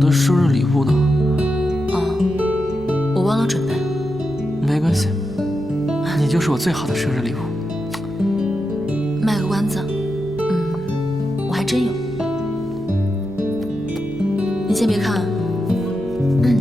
的生日礼物呢？哦，我忘了准备。没关系，你就是我最好的生日礼物。卖个关子，嗯，我还真有。你先别看，嗯。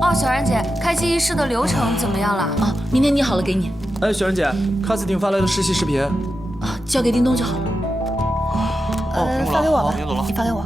哦，小然姐，开机仪式的流程怎么样了？哦，明天拟好了给你。哎，小然姐，casting 发来的试戏视频。啊，交给叮咚就好了。呃，发给我吧，你发给我。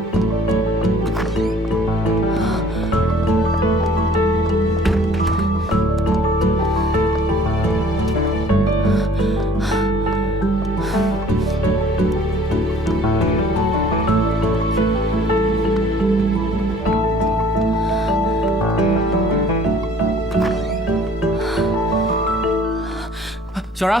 小然，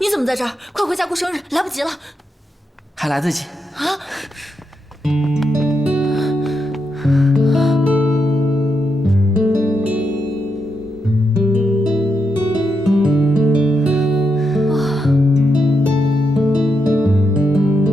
你怎么在这儿？快回家过生日，来不及了。还来得及啊。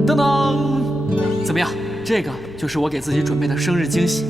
噔噔，怎么样？这个就是我给自己准备的生日惊喜。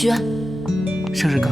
许愿，生日歌，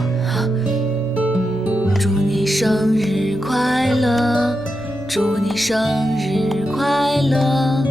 祝你生日快乐，祝你生日快乐，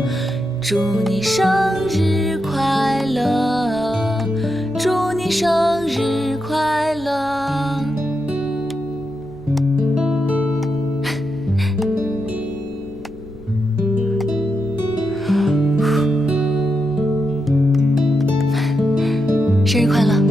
祝你生日快乐，祝你生日快乐。生日快乐！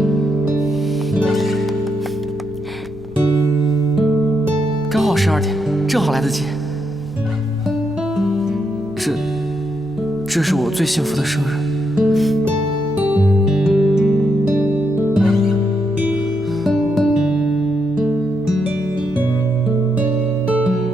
刚好十二点，正好来得及。这，这是我最幸福的生日。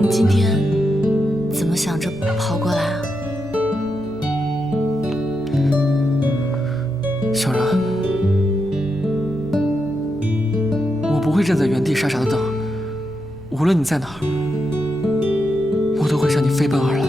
你今天怎么想着跑过来不会站在原地傻傻的等，无论你在哪儿，我都会向你飞奔而来。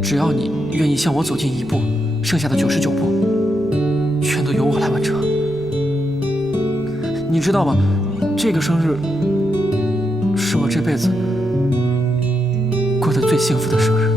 只要你愿意向我走近一步，剩下的九十九步，全都由我来完成。你知道吗？这个生日是我这辈子过得最幸福的生日。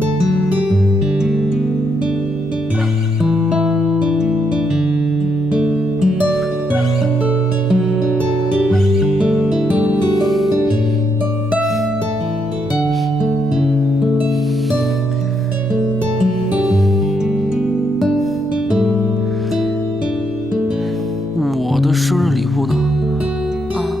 哦，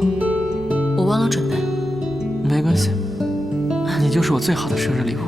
我忘了准备。没关系，你就是我最好的生日礼物。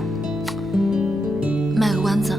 卖个关子，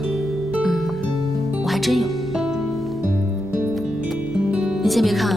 嗯，我还真有。你先别看，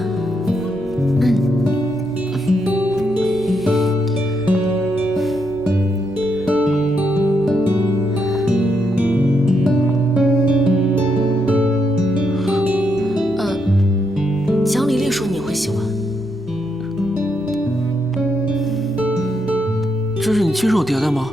这是你亲手叠的吗？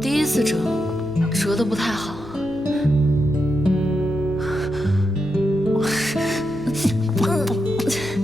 第一次折，折的不太好。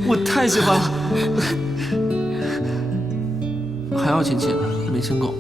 我太喜欢了。还要亲亲，没亲够。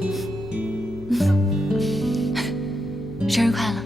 生日快乐！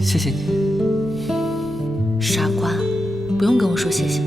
谢谢你。傻瓜，不用跟我说谢谢。